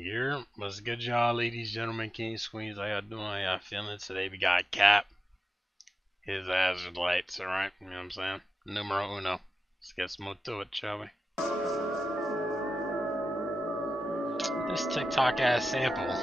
Here, what's good, y'all, ladies, gentlemen, kings, queens? How y'all doing? How y'all feeling? Today we got Kapp. His hazard lights, alright? You know what I'm saying? Numero uno. Let's get some more to it, shall we? This TikTok ass sample.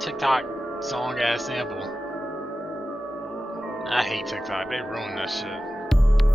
TikTok song ass sample. I hate TikTok. They ruin that shit.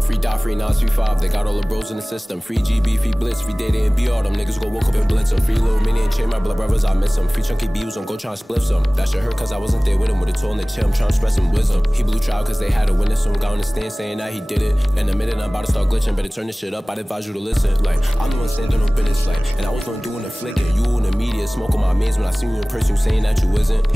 Free dot, free Naz, free five. They got all the bros in the system. Free GB, free Blitz, free Data and BR. Them niggas go woke up and blitz them. Free little mini and chain, my blood brothers, I miss them. Free chunky B's, I'm go try and split some. That shit hurt cause I wasn't there with him with a tool in the chin. I'm trying to spread some wisdom. He blew trial cause they had a witness, so I'm got on the stand saying that he did it. In a minute, I'm about to start glitching. Better turn this shit up, I'd advise you to listen. Like, I'm the one standing on business, like, and I was gonna do in the flicking. You in the media, smoking my mains when I see you in person, you saying that you isn't.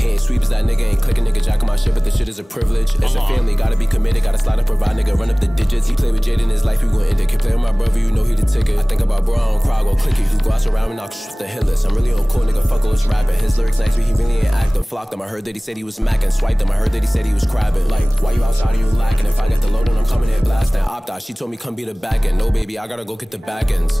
He ain't sweep as that nigga, ain't clicking nigga, jacking my shit, but this shit is a privilege. It's a family, gotta be committed, gotta slide and provide, nigga, run up the digits. He played with Jade in his life, you gon' end it. Can play with my brother, you know he the ticket. I think about bro, I don't cry, go click it. You gloss around and knock the hit. I'm really on cool, nigga, fuck all this rapping. His lyrics nice, me, he really ain't acting. Flocked him, I heard that he said he was macking. Swiped him, I heard that he said he was crabbing. Like, why you outside and you lacking? If I get the load and I'm coming in blasting. Opta, she told me come be the back end. No, baby, I gotta go get the back ends.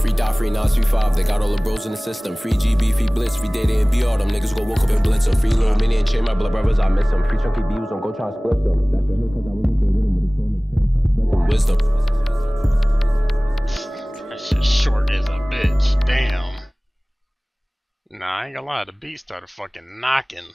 Free dot, free Naz, free five. They got all the bros in the system. Free GB, free Blitz, free Data and B all Them niggas go woke up and blitz them. Free little mini and chain, my blood brothers, I miss them. Free chunky B's, I'm go try and split them. That shit hurt cause I there with him with a tool in wisdom. That shit short as a bitch. Damn. Nah, I ain't gonna lie. The beat started fucking knocking.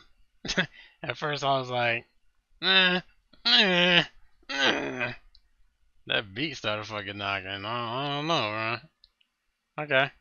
At first, I was like, eh, eh, eh. That beat started fucking knocking. I, don't know, right? Okay.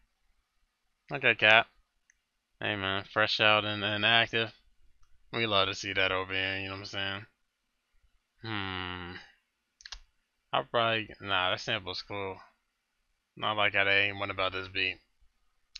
Okay, Kapp. Hey, man. Fresh out and, and active. We love to see that over here, you know what I'm saying? Hmm. I'll probably. Nah, that sample's cool. Not like they ain't one about this beat.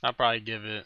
I'll probably give it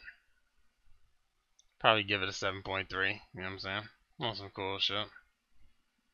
probably give it a 7.3. You know what I'm saying? Want some cool shit.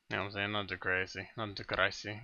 You know what I'm saying? Nothing too crazy. Nothing too crazy.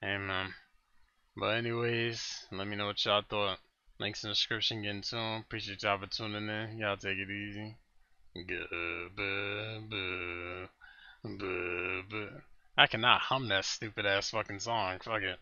Hey man. Um, but anyways, let me know what y'all thought. Links in the description, getting soon. Appreciate y'all for tuning in. Y'all take it easy. Good, I cannot hum that stupid ass fucking song. Fuck it.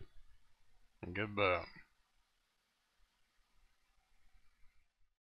Goodbye.